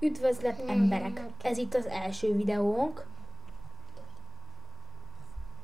Üdvözlet emberek! Ez itt az első videónk,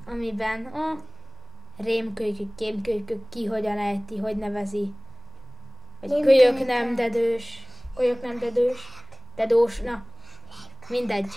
amiben a rémkölykök, kémkölykök ki hogyan ejti, hogy nevezi. Vagy kölyök nem dedős, kölyök nem dedős, dedós, na, mindegy.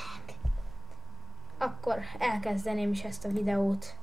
Akkor elkezdeném is ezt a videót.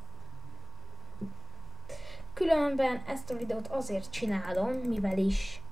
Különben ezt a videót azért csinálom, mivel is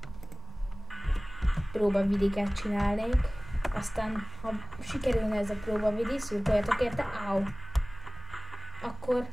próbavidiket csinálnék. Aztán, ha sikerülne ez a próbavidi, szurkoljatok érte, áu! Akkor,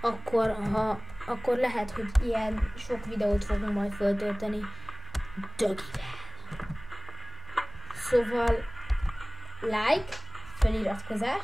akkor, ha, akkor lehet, hogy ilyen sok videót fogunk majd föltölteni dögivel. Szóval like, feliratkozás,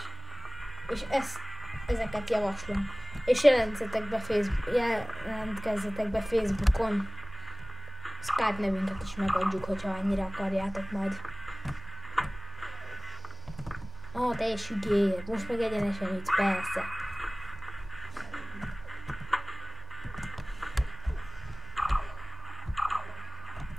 és ezt, ezeket javaslom. És jelentkezzetek be, Facebook, jelentkezzetek be Facebookon. Skype nevünket is megadjuk, hogyha annyira akarjátok majd. Ó, oh, te is hügyér. Most meg egyenesen ütsz, persze.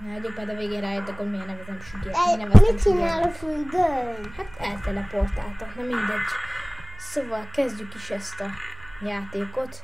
Na, egyik majd a végén rájöttek, hogy miért nevezem sügér. Mit csinál a függöny? Hát elteleportáltak, na mindegy. Szóval kezdjük is ezt a játékot,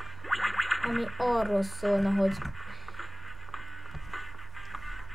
ami arról szólna, hogy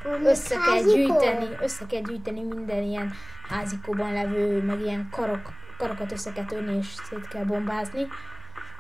össze kell gyűjteni, össze kell gyűjteni minden ilyen házikóban levő, meg ilyen karok, karokat össze kell törni és szét kell bombázni.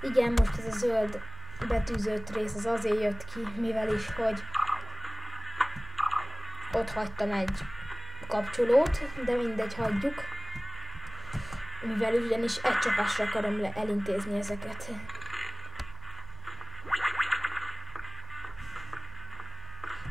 Igen, most ez a zöld betűzött rész az azért jött ki, mivel is, hogy ott hagytam egy kapcsolót, de mindegy, hagyjuk. Mivel ugyanis egy csapásra akarom elintézni ezeket.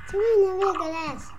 Szóval vége lesz.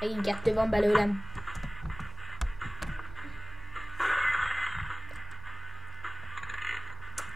Megint kettő van belőlem.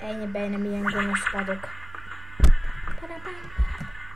Ennyi be nem ilyen gonosz padok.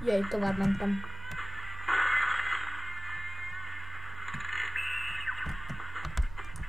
Jöjj, tovább mentem.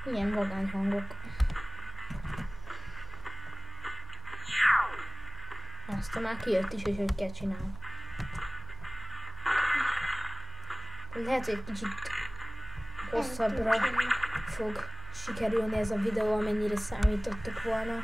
Milyen vagány hangok. Aztán már kijött is, hogy hogy kell csinálni. Lehet, hogy egy kicsit hosszabbra fog sikerülni ez a videó, amennyire számítottuk volna.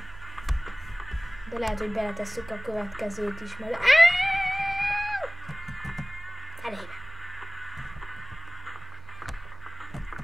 De lehet, hogy beletesszük a következőt is, mert... Elébe.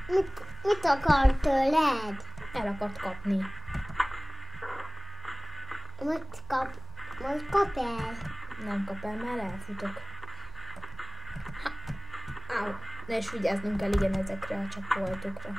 Mit, mit akar tőled? El akart kapni. Most kap, most kap el. Nem kap el, már elfutok. Áú. Na és vigyáznunk kell igen ezekre a csakoltokra.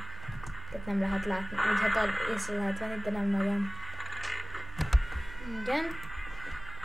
Tehát nem lehet látni. Úgy hát észre lehet venni, de nem nagyon. Igen.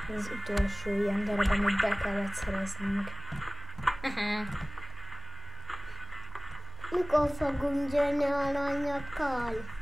Ez az utolsó ilyen darab, amit be kellett szereznünk. Aha. Mikor fogunk jönni aranyakkal?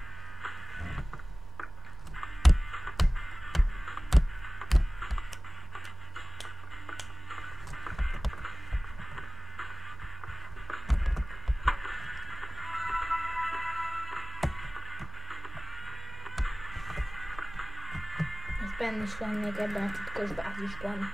Benne is lennék ebben a titkos bázisban.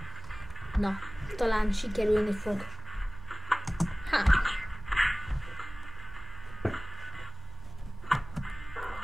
Na, talán sikerülni fog. Ha!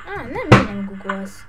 Á, nem, nem googolsz.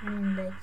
Mindegy.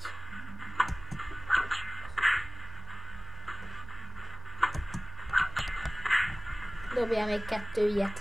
Dobjál még kettő ilyet.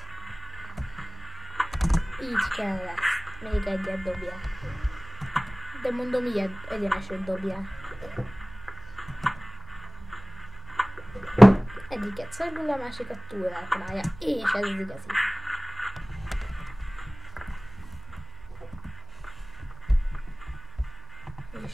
Így kell lesz. Még egyet dobjál. De mondom, ilyen egyeneset dobjál. Egyiket szorgul, a másikat túl eltalálja. És ez az igazi. És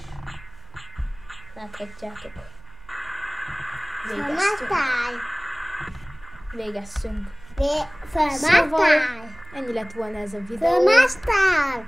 láthatjátok. Végeztünk. Végezzünk. Fölmásztál? Szóval ennyi lett volna ez a videó. Fölmásztál?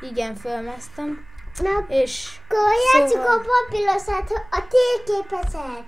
Igen, fölmásztam. Na, És akkor játsszuk szóval... a papíroszát, a térképezet.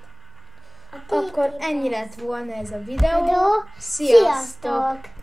Akkor ennyi lett volna ez a videó. videó. Sziasztok! Sziasztok.